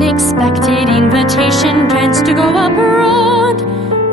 unexpected invitation chance to go abroad.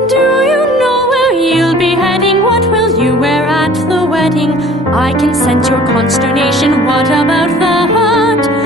Do you know where you'll be heading? What will you wear at the wedding? I can sense your consternation. What about the hat?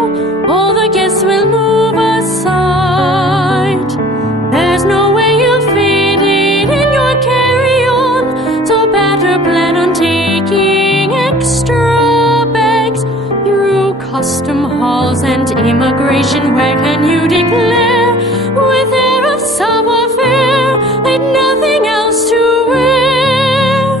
Custom and immigration. Where can you declare with air of savoir-faire and nothing else to wear?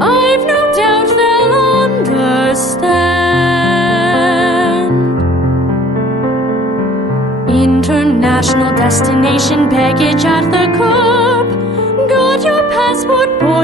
I've no doubt they'll understand. International destination baggage at the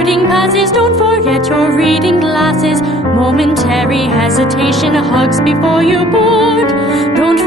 boarding passes. Don't forget your reading glasses. Momentary hesitation, hugs before you board. Don't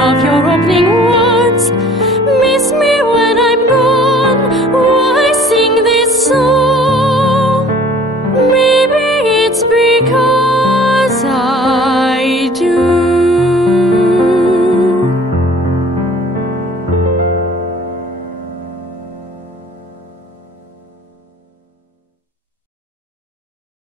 of your opening words. Miss me